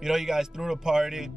you know, you guys threw the party.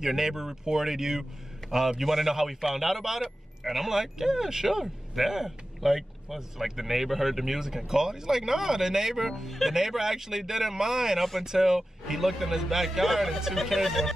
Your neighbor reported you. Um, you want to know how we found out about it? And I'm like, yeah, sure, yeah. Like, was like the neighbor heard the music and called? He's like, nah, the neighbor, the neighbor actually didn't mind up until he looked in his backyard and two kids were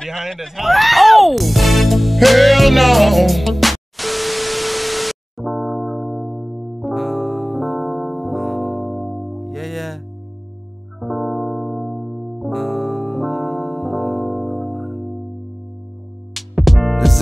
behind his house. Oh! Hell no!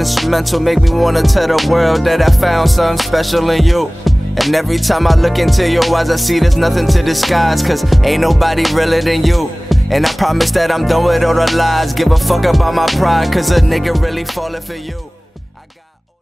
Instrumental make me wanna tell the world that I found something special in you. And every time I look into your eyes, I see there's nothing to disguise. Cause ain't nobody realer than you. And I promise that I'm done with all the lies. Give a fuck about my pride, cause a nigga really falling for you. I got all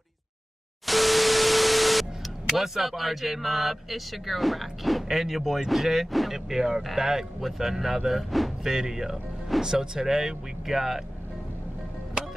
What's up, RJ Mob? It's your girl Rocky. and your boy Jay, and we are back with another video. So today we got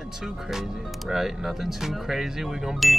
nothing too crazy, right? Nothing too Nope. crazy. We're gonna be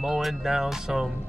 mowing down some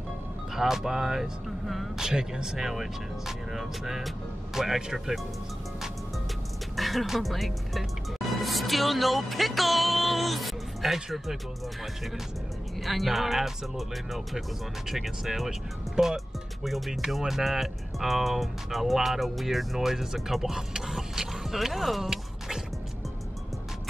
Popeyes Mm-hmm. chicken sandwiches. You know what I'm saying? With extra pickles. I don't like pickles. Still no pickles! Extra pickles on my chicken sandwich. On Nah, yours? absolutely no pickles on the chicken sandwich. But we're gonna be doing that. Um, a lot of weird noises, a couple. Ew.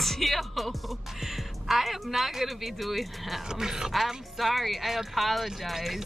Yo, I am not gonna be doing that. I'm, I'm sorry. I apologize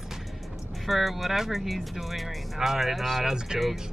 for whatever he's doing right now. All right, That nah, that's jokes.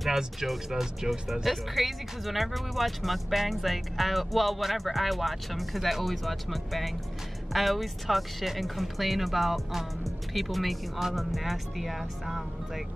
That's jokes. That's jokes. That's It's jokes. crazy because whenever we watch mukbangs, like I, well, whenever I watch them, because I always watch mukbangs, I always talk shit and complain about um people making all them nasty ass sounds, like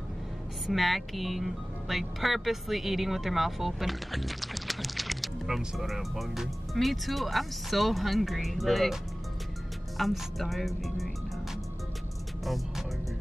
smacking, like purposely eating with their mouth open. I'm so damn hungry. Me too. I'm so hungry. Like I'm starving right now. I'm hungry.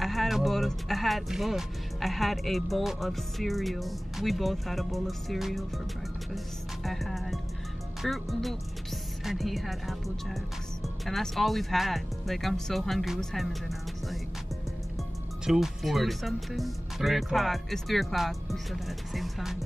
I had a bowl of I had both. I had a bowl of cereal. We both had a bowl of cereal for breakfast. I had Froot Loops and he had Apple Jacks. And that's all we've had. Like I'm so hungry. What time is it now? It's like Two two forty. something. Three o'clock. It's three o'clock. We said that at the same time.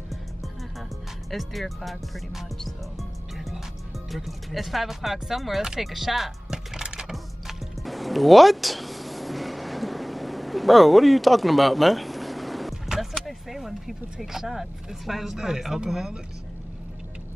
It's three o'clock pretty much. So Three o'clock. Three o'clock. It's five o'clock somewhere. Let's take a shot. What? Bro, what are you talking about, man? That's what they say when people take shots. It's What five o'clock. Alcoholics?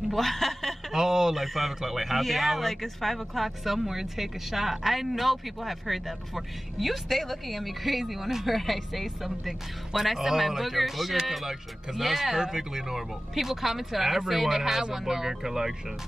What? Oh, like five o'clock, like happy yeah, hour. like it's five o'clock somewhere. Take a shot. I know people have heard that before. You stay looking at me crazy whenever I say something. When I said oh, my like booger, your booger shit, collection, because Yeah. that's perfectly normal. people commented on it saying Everyone they has had a one booger though. collection.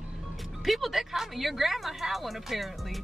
People did comment. Your grandma had one apparently.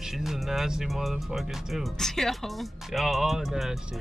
She's a nasty motherfucker too. Yo. Y'all all nasty.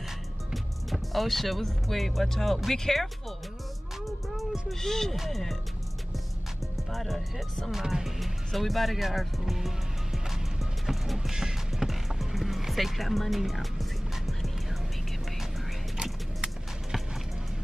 Oh shit. Was wait. Watch out. Be careful. Oh, bro, it's a good. Shit. About to hit somebody. So we about to get our food. Take that money out. Take that money out. Make it pay for it.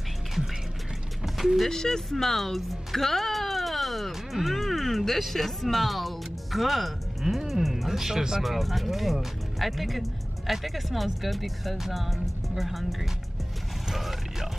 Make it pay for it. This shit smells good. Mmm. This shit smells good. Mmm, I'm this so shit smells hungry. good. I think it. I think it smells good because um we're hungry. Uh, yeah.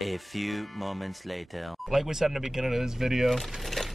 A few moments later. Like we said in the beginning of this video,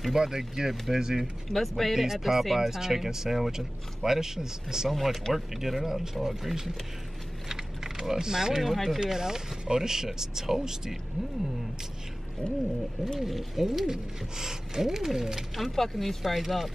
we about to get busy Let's with it these at the Popeyes same time. chicken sandwiches. Why this shit's it's so much work to get it out? It's all greasy. Let's Mine see what the- to get out. Oh, this shit's toasty. Mmm. Ooh, ooh, ooh, ooh. I'm fucking these fries up.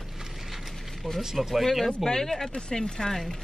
Oh, this look like Wait, your let's bite it at the same time.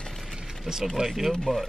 This look like your butt.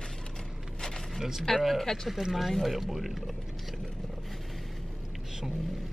This I grab. put ketchup in This is mine. how your booty look. Smooth.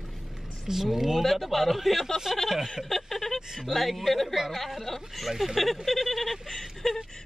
Smooth at the bottom. Smooth like Hillary bottom. Rodham. Like Hillary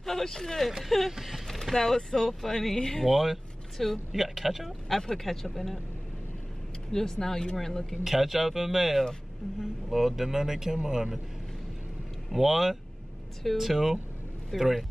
oh shit. That was so funny. One. Two. You got ketchup? I put ketchup in it. Just now you weren't looking. Ketchup and mayo. Mhm. Little Dominican moment. One, Two. two, three.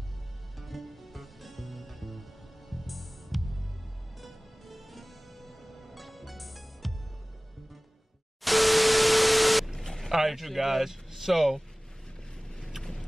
All right, you guys. So,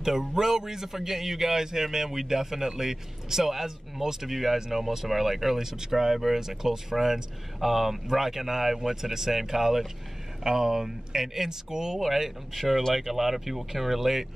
the real reason for getting you guys here, man, we definitely. So, as most of you guys know, most of our like early subscribers and close friends, um, Rock and I went to the same college. Um, and in school, right? I'm sure like a lot of people can relate.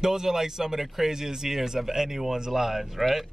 Those are like some of the craziest years of anyone's lives, right?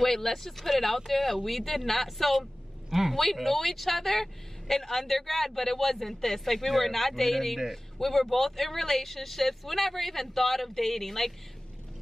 Wait, let's just put it out there that we did not. So Mm, we yeah. knew each other in undergrad, but it wasn't this. Like we were Yeah, not didn't dating. date. We were both in relationships. We never even thought of dating. Like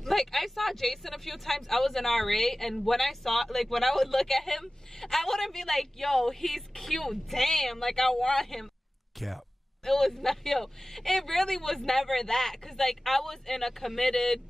like I saw Jason a few times. I was an RA, and when I saw like when I would look at him, I wouldn't be like, "Yo, he's cute. Damn, like I want him." Cap. It was not yo. It really was never that, cause like I was in a committed,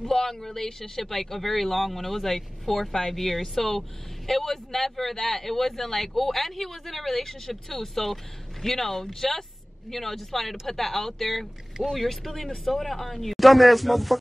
long relationship, like a very long one. It was like four or five years. So it was never that. It wasn't like oh, and he was in a relationship too. So, you know, just you know, just wanted to put that out there. Oh, you're spilling the soda on you. Dumbass motherfucker.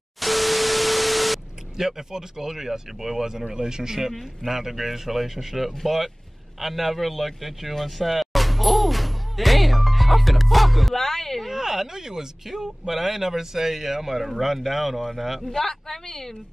Yep, and full disclosure, yes, your boy was in a relationship. Mm-hmm. Not the greatest relationship, but I never looked at you and said, Oh, damn, I'm finna fuck him. Lying. Yeah, I knew you was cute, but I ain't never say, yeah, I'm gonna run down on that. Not, I mean,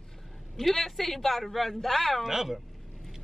you didn't say you about to run down. Never.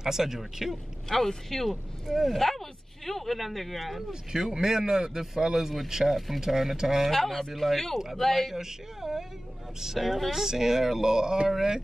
I said you were cute. I was cute. Yeah. That was cute in undergrad. It was cute. Me and the, the fellas would chat from time to time. That and I'd be like, cute, I'd be like- like, yo, she alright. You know what I'm saying? I'm Mhm. seeing her a little RA.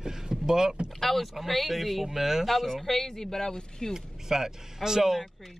But I was I'm crazy. a faithful man. I was so, crazy, but I was cute. Fact. I was so, not crazy.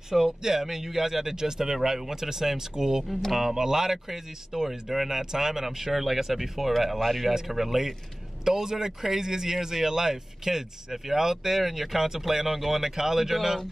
so yeah, I mean, you guys got the gist of it, right? We went to the same school. Mm-hmm. Um, a lot of crazy stories during that time, and I'm sure, like I said before, right, a lot of you guys can relate. Those are the craziest years of your life, kids. If you're out there and you're contemplating on going to college or not,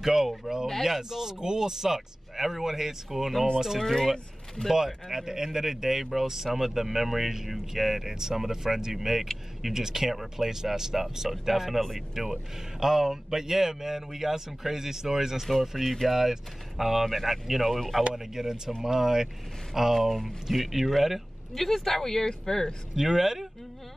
go, bro. Yes, go. school sucks. Everyone hates school. No one wants to do it. But forever. at the end of the day, bro, some of the memories you get and some of the friends you make, you just can't replace that stuff. So definitely do it. Um, but yeah, man, we got some crazy stories in store for you guys. Um, and I, you know, I want to get into mine. Um, you, you ready? You can start with yours first. You ready?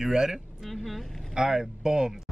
You ready? Mhm. All right, boom.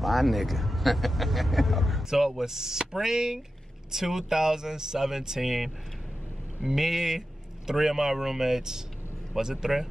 My nigga. So it was spring 2017. Me, three of my roommates. Was it three?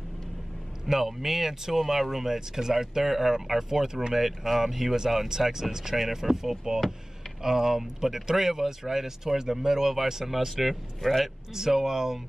No, me and two of my roommates, because our third, our, our fourth roommate, um, he was out in Texas training for football. Um, but the three of us, right, is towards the middle of our semester, right? So, um,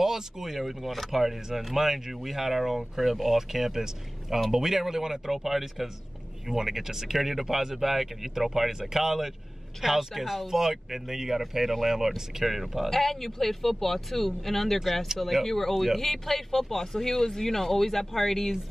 all school year we've been going to parties, and mind you, we had our own crib off campus, um, but we didn't really want to throw parties because you want to get your security deposit back, and you throw parties at college. House gets house. fucked, and then you got to pay the landlord the security deposit. And you played football too in undergrad, so like Yep, you were always yep. he played football, so he was you know always at parties,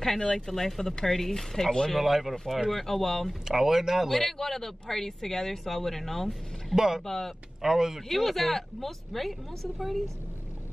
kind of like the life of the party type I wasn't shit. the life of the party. You were oh well. I wasn't that We didn't go to the parties together, so I wouldn't know. But But I was he was at most right most of the parties.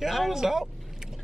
Yeah, I was out.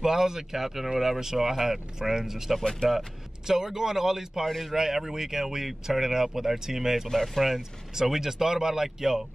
Well, I was a captain or whatever, so I had friends and stuff like that. So we're going to all these parties, right? Every weekend we turn it up with our teammates, with our friends. So we just thought about it like, yo,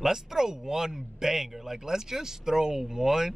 let's throw one banger. Like, let's just throw one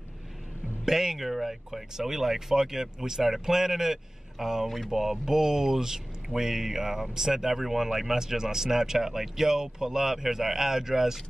banger right quick. So we like, fuck it. We started planning it. Um, we bought booze. We um, sent everyone like messages on Snapchat, like, yo, pull up. Here's our address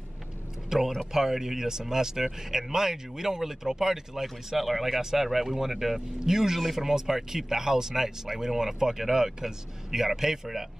throwing a party or the semester. And mind you, we don't really throw parties like we said, or like I said, right? We wanted to usually, for the most part, keep the house nice. Like we didn't want to fuck it up because you got to pay for that.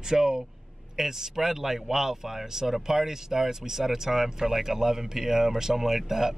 So it spread like wildfire. So the party starts. We set a time for like 11 p.m. or something like that.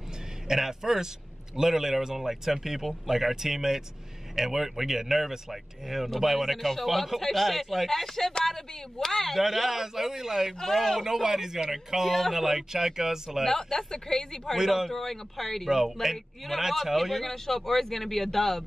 And at first, literally, there was only like 10 people, like our teammates. And we're, we're getting nervous, like, damn, nobody want to come fuck with us. Like, that shit about to be whack. that ass. Like, we like, bro, Oh. nobody's gonna come to like check us. Like, no, that's the crazy part We about don't- throwing a party, Bro, Like you when don't I know if people are gonna show up or it's gonna be a dub.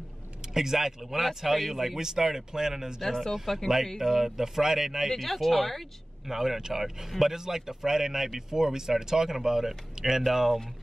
Exactly. When That's I tell you, like, we started planning this. That's junk, so fucking like crazy. the the Friday night Did before. charge? No, we didn't charge. Mm. But it's like the Friday night before we started talking about it, and um,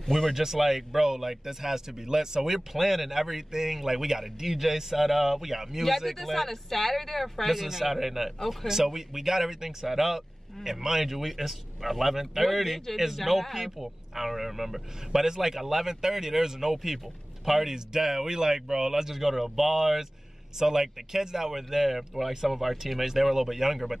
we were just like, bro, like this has to be lit. So we're planning everything. Like we got a DJ set up, we got music did this lit. on a Saturday or Friday this is night? Saturday night. Okay. So we, we got everything set up. And mind you, we it's eleven thirty. It's no have? people. I don't really remember. But it's like eleven thirty, there's no people. Party's dead. We like, bro, let's just go to the bars. So like the kids that were there were like some of our teammates. They were a little bit younger, but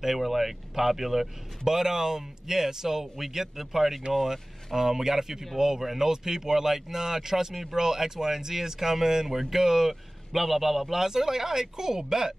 they were like popular. But um, yeah. So we get the party going. Um, we got a few people Yeah. over, and those people are like, "Nah, trust me, bro. X, Y, and Z is coming. We're good." Blah blah blah blah blah. So we're like, "All right, cool, bet."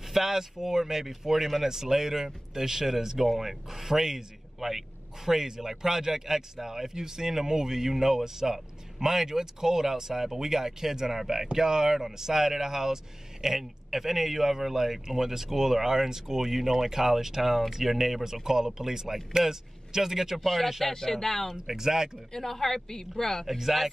Fast forward maybe 40 minutes later, this shit is going crazy. Like crazy. Like Project X style. If you've seen the movie, you know what's up. Mind you, it's cold outside, but we got kids in our backyard, on the side of the house. And if any of you ever like went to school or are in school, you know in college towns, your neighbors will call the police like this just to get your party Shut shut, that shit down. Exactly. in a heartbeat, bruh. Exactly. As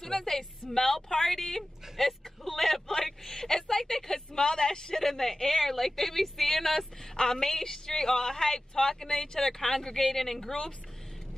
soon as they smell party, it's clip. Like it's like they could smell that shit in the air. Like they be seeing us on Main Street all hype, talking to each other, congregating in groups,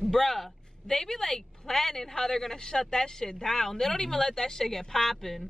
bruh. They be like planning how they're gonna shut that shit down. They don't even let that shit get popping.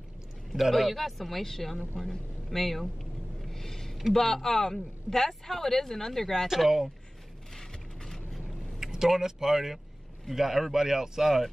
Oh, uh, you got some white shit on the corner, mayo. But um, that's how it is in undergrad. So, throwing this party, we got everybody outside.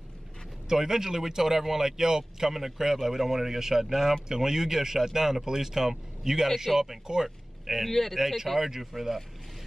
So eventually we told everyone like, yo, come in the crib, like we don't want it to get shut down. Because when you get shut down, the police come, you gotta Ticket. show up in court. And You get a they charge you for that.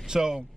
So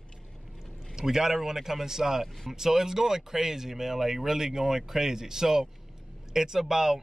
we got everyone to come inside. So it was going crazy, man, like really going crazy. So it's about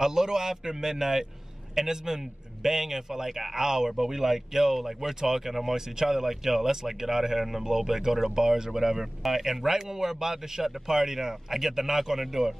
a little after midnight, and it's been banging for like an hour. But we like, yo, like we're talking amongst each other, like, yo, let's like get out of here in a little bit, go to the bars or whatever. Uh, and right when we're about to shut the party down, I get the knock on the door.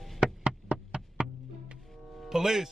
Police.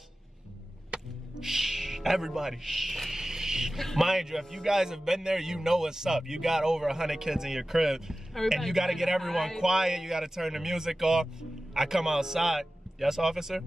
Shh, everybody. Shh. Mind you, if you guys have been there, you know what's up. You got over hundred kids in your crib, and you got to get everyone hide. quiet. You got to turn the music off. I come outside. Yes, officer.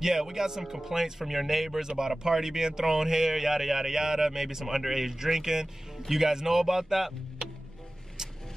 Yeah, we got some complaints from your neighbors about a party being thrown here, yada yada yada. Maybe some underage drinking. You guys know about that?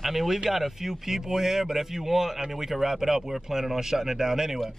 I mean, we've got a few people here, but if you want, I mean, we can wrap it up. We were planning on shutting it down anyway.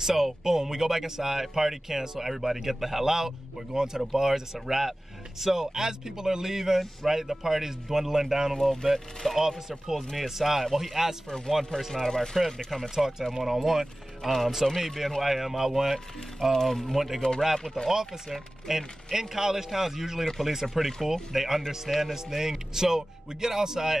So, boom, we go back inside, party cancel, everybody get the hell out. We're going to the bars, it's a wrap. So, as people are leaving, right, the party's dwindling down a little bit. The officer pulls me aside. Well, he asked for one person out of our crib to come and talk to him one on one. Um, so, me being who I am, I went, um, went to go rap with the officer. And in college towns, usually the police are pretty cool. They understand this thing. So, we get outside,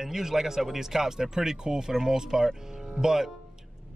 and usually, like I said, with these cops, they're pretty cool for the most part. But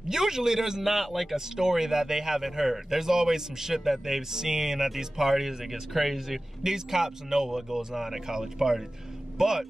usually there's not like a story that they haven't heard. There's always some shit that they've seen at these parties that gets crazy. These cops know what goes on at college parties. But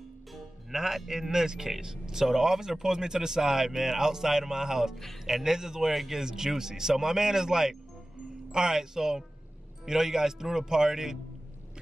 not in this case. So the officer pulls me to the side, man, outside of my house. And this is where it gets juicy. So my man is like, all right, so, you know, you guys threw the party.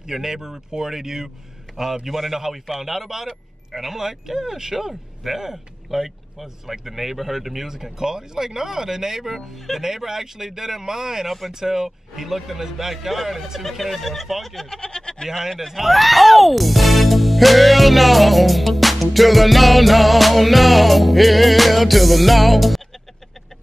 Your neighbor reported you. Um, you want to know how we found out about it? And I'm like, yeah, sure. Yeah. Like, was like the neighbor heard the music and called? He's like, nah, the neighbor, the neighbor actually didn't mind up until he looked in his backyard and two kids were fucking behind his house. Oh! Hell no, to the no, no, no, hell to the no.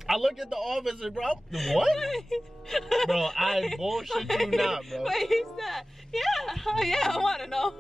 I look at the officer, bro. What? Bro, I bullshit you not, bro. Wait, he said, yeah, oh, yeah, I want to know.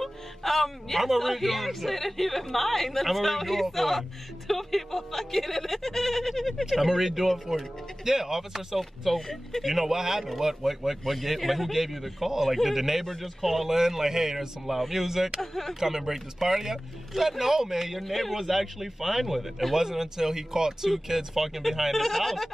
Um, yeah, I'ma so redo he it actually for you. didn't even mind I'ma until he saw for two people fucking in it. I'm gonna redo it for you. Yeah, officer. So, so you know what happened? What, what, what, what gave? Like, who gave you the call? Like, did the neighbor just call in? Like, hey, there's some loud music. Come and break this party up. Said, no, man. Your neighbor was actually fine with it. It wasn't until he caught two kids fucking behind his house,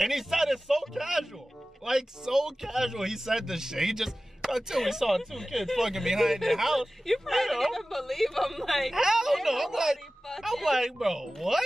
and he said it so casual, like so casual. He said the shit. He just until we saw two kids fucking behind the house. You probably You know. didn't even believe him. Like, Hell no! I'm like, I'm like, bro, what?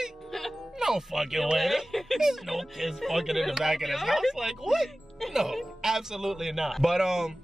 No fucking way. There's no kids fucking in the back of his house. Like, what? No, absolutely not. But um,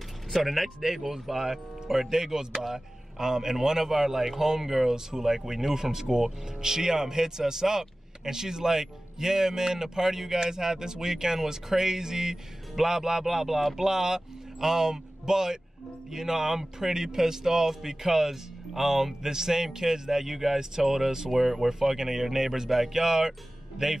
so the next day goes by, or a day goes by, um, and one of our like homegirls who like we knew from school, she um hits us up, and she's like, yeah, man, the party you guys had this weekend was crazy, blah blah blah blah blah. Um, but you know, I'm pretty pissed off because um, the same kids that you guys told us were, were fucking in your neighbor's backyard, they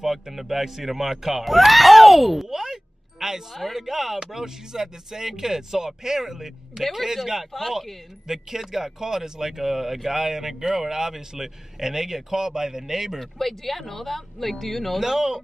fucked in the backseat of my car. Oh! What? I swear to God, bro, she said the same kids. So apparently, the They kids got caught. The kids got caught as like a, a guy and a girl, obviously, and they get caught by the neighbor. Wait, do y'all know them? Like, do you know them? No.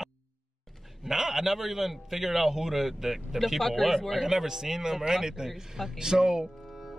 Nah, I never even figured out who the, the, the, The people were. were. Like, I never seen them The or anything. fucking- So,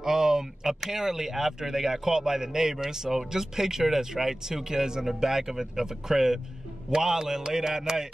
um, apparently after they got caught by the neighbors, so just picture this, right? Two kids in the back of a, of a crib, wilding late at night,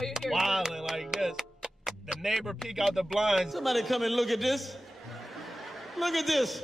hear wilding like this. The neighbor peek out the blinds. Somebody come and look at this. Look at this.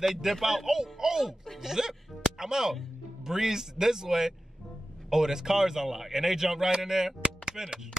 They dip out. Oh, oh, zip. I'm out. Breeze this way. Oh, this car's unlocked. And they jump right in there. Finish.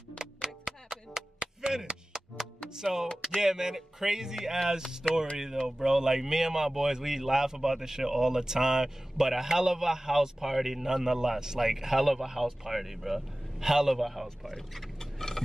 Finish. So yeah, man, crazy ass story though, bro. Like me and my boys, we laugh about this shit all the time. But a hell of a house party nonetheless. Like hell of a house party, bro. Hell of a house party.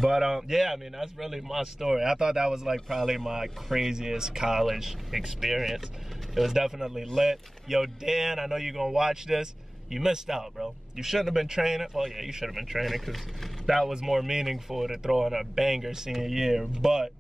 But um, yeah, I mean that's really my story. I thought that was like probably my craziest college experience. It was definitely lit. Yo, Dan, I know you're gonna watch this. You missed out, bro. You shouldn't have been training. Well, yeah, you should have been training because that was more meaningful to throw in a banger senior year. But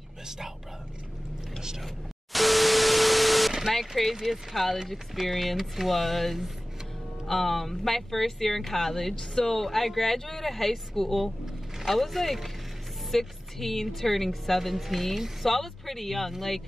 you missed out, bro. You missed out. My craziest college experience was um, my first year in college. So I graduated high school. I was like 16, turning 17. So I was pretty young. Like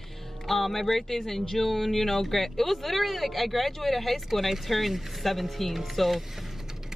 um, my birthday's in June, you know, it was literally like I graduated high school and I turned 17. So,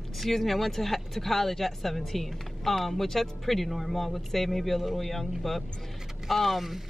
excuse me, I went to, to college at 17, um, which that's pretty normal, I would say, maybe a little young, but um,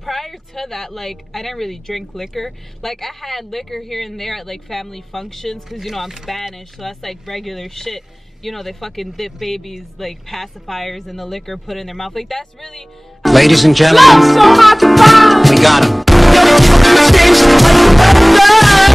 prior to that, like, I didn't really drink liquor. Like, I had liquor here and there at like family functions because, you know, I'm Spanish, so that's like regular shit you know, they fucking dip babies like pacifiers in the liquor, put in their mouth. Like that's really. Ladies and gentlemen, we got him.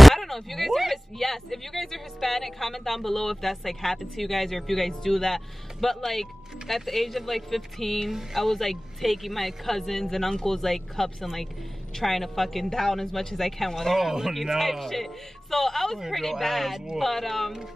I don't know if you guys what? are yes, if you guys are Hispanic, comment down below if that's like happened to you guys or if you guys do that. But like at the age of like 15, I was like taking my cousins and uncles like cups and like trying to fucking down as much as I can while they're oh, looking no. type shit. So I was pretty bad, but um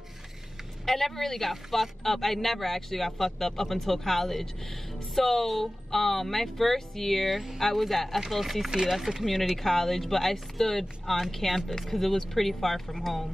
I never really got fucked up. I never actually got fucked up up until college. So um, my first year, I was at FLCC, that's a community college, but I stood on campus because it was pretty far from home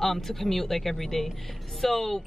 um, to commute like every day. So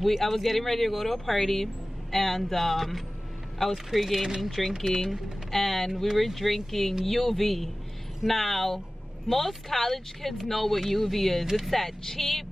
we, I was getting ready to go to a party and um, I was pre-gaming, drinking, and we were drinking UV. Now, most college kids know what UV is. It's that cheap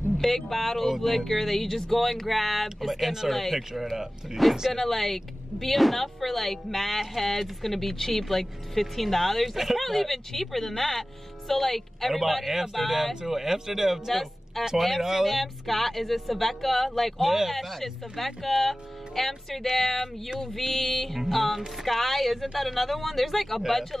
big bottle oh, of liquor that you just go and grab. I'm it's gonna, like, picture it up. it's gonna like be enough for like mad heads. It's gonna be cheap, like fifteen dollars. It's probably even cheaper than that. So like everybody what about Amsterdam too. Amsterdam too. That's, uh, Amsterdam, Scott, is it Svedka? Like all yeah, that shit. Svedka, Amsterdam, UV, mm-hmm. um, Sky. Isn't that another one? There's like a yeah. bunch of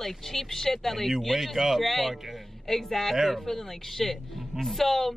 like cheap shit that and like you, you wake just up fucking exactly terrible. feeling like shit. Mm-hmm. So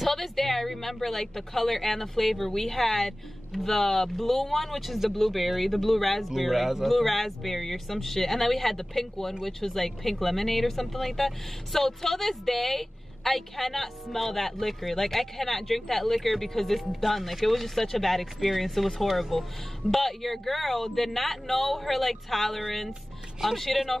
till this day i remember like the color and the flavor. We had the blue one which is the blueberry the blue raspberry blue, ras blue raspberry or some shit. And then we had the pink one which was like pink lemonade or something like that. So till this day I cannot smell that liquor. Like I cannot drink that liquor because it's done. Like it was just such a bad experience. It was horrible. But your girl did not know her like tolerance. Um, she didn't know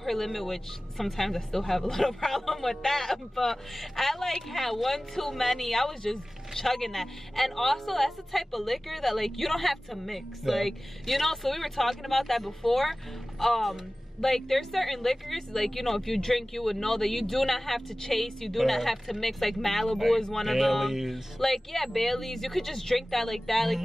her limit, which sometimes I still have a little problem with that. But I like had one too many. I was just chugging that. And also that's the type of liquor that like you don't have to mix. Yeah. Like, you know, so we were talking about that before. Um, like there's certain liquors like you know if you drink you would know that you do not have to chase you do uh, not have to mix like malibu like is one Baileys. of them like yeah baileys you could just drink that like that like mm-hmm.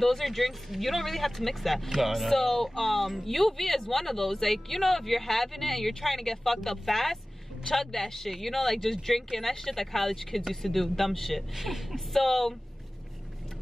those are drinks you don't really have to mix that no, no. so um uv is one of those like you know if you're having it and you're trying to get fucked up fast chug that shit you know like just drinking that shit that college kids used to do dumb shit so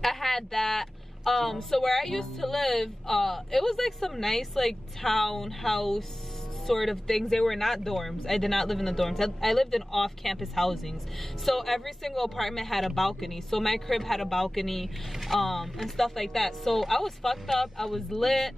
i had that um so where i used to live uh it was like some nice like townhouse sort of things. They were not dorms. I did not live in the dorms. I, I lived in off-campus housings. So every single apartment had a balcony. So my crib had a balcony um, and stuff like that. So I was fucked up. I was lit,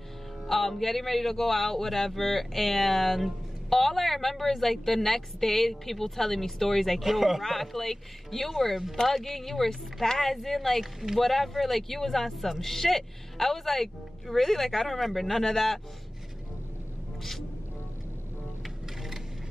um, getting ready to go out, whatever. And all I remember is like the next day, people telling me stories like, yo, Rock, like you were bugging, you were spazzing, like whatever, like you was on some shit. I was like, really? Like, I don't remember none of that.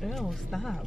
Ew, stop.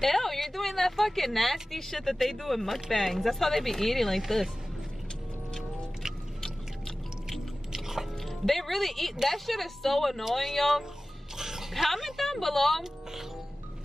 Ew, you're doing that fucking nasty shit that they do in mukbangs. That's how they be eating like this. They really eat, that shit is so annoying, yo. Comment down below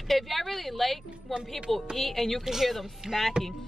if y'all really like when people eat and you can hear them smacking.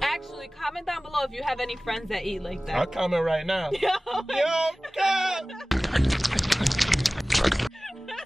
Actually, comment down below if you have any friends that eat like that. I'll comment right now. Yo, Yo God.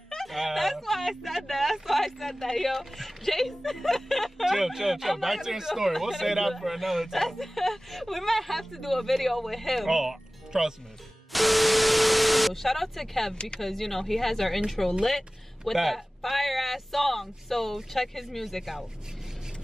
That's why I said that. That's why I said that, yo. Jason. chill, chill, chill. I'm Back to your story. We'll say that for another time. we might have to do a video with him. Oh, trust me. So shout out to Kev because you know he has our intro lit with Facts. that fire ass song. So check his music out.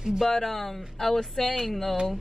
But um I was saying though,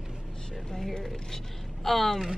shit my hair itch. Um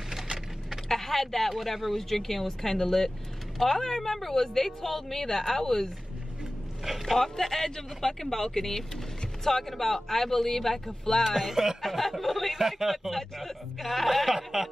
I had that whatever was drinking was kinda lit. All I remember was they told me that I was off the edge of the fucking balcony talking about I believe I could fly. I believe I could touch the sky.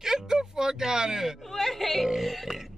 Get the fuck out of here. Wait.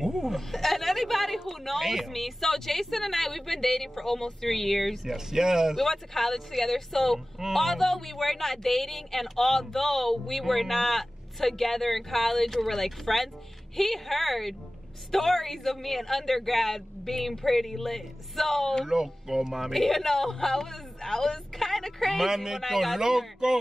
Ooh. And anybody who knows Damn. me, so Jason and I, we've been dating for almost three years. Yes, yes. We went to college together. So Mhm. although we were not dating and although we were Mhm. not together in college or we're like friends, he heard stories of me in undergrad being pretty lit. So Loco, mami. you know, I was I was kind of crazy Mami, when I got loco,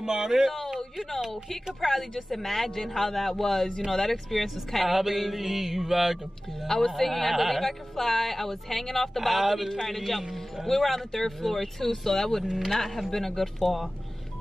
mami. So, you know, he could probably just imagine how that was. You know, that experience was kind of crazy. believe I can fly. I was singing I Believe I Can Fly. I was hanging off the balcony trying to jump. We were on the third floor too, so that would not have been a good fall.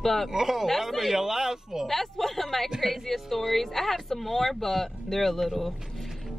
But oh, Whoa, that's, that'd be like- your last fall. that's one of my craziest stories. I have some more, but they're a little,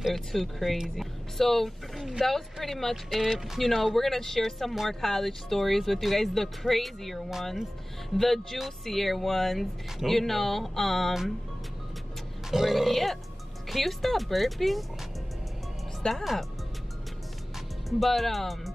they're too crazy. So that was pretty much it. You know, we're gonna share some more college stories with you guys, the crazier ones, the juicier ones. You know, um, yeah. Can you stop burping? Stop. But um,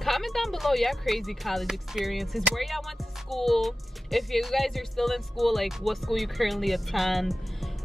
comment down below your crazy college experiences, where y'all went to school. If you guys are still in school, like what school you currently attend.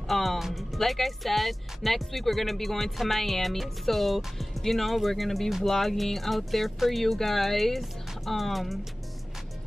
Um, like I said, next week we're gonna be going to Miami. So, you know, we're gonna be vlogging out there for you guys. Um,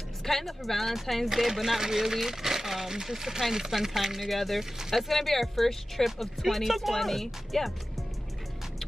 it's kind of for Valentine's Day, but not really. Um, just to kind of spend time together. That's gonna be our first trip of 2020. Yeah.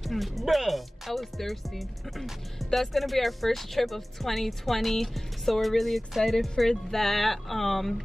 Bruh. I was thirsty. That's gonna be our first trip of 2020, so we're really excited for that. Um,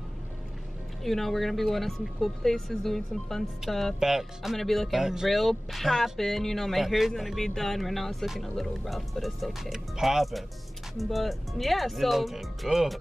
you know, we're gonna be going to some cool places, doing some fun stuff. Facts. I'm gonna be looking Facts. real poppin'. You know, my Facts. hair's gonna be done. Right now, it's looking a little rough, but it's okay. Poppin'. But yeah, You so looking good.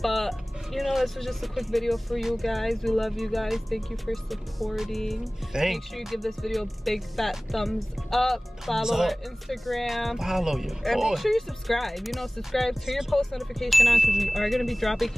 But you know, this was just a quick video for you guys. We love you guys. Thank you for supporting. Thanks. Make sure you. give this video a big fat thumbs up. Follow up. our Instagram. Follow you. And boy. make sure you subscribe. You know, subscribe, turn your post notification on because we are going to be dropping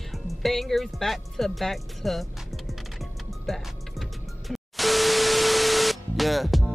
bangers back to back to back.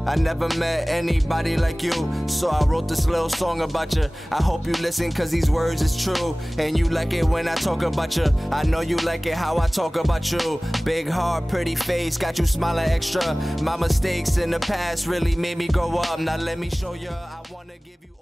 I never met anybody like you. So I wrote this little song about you. I hope you listen, cause these words is true. And you like it when I talk about you. I know you like it how I talk about you. Big heart, pretty face, got you smiling extra. My mistakes in the past really made me grow up. Now let me show you, I wanna give you.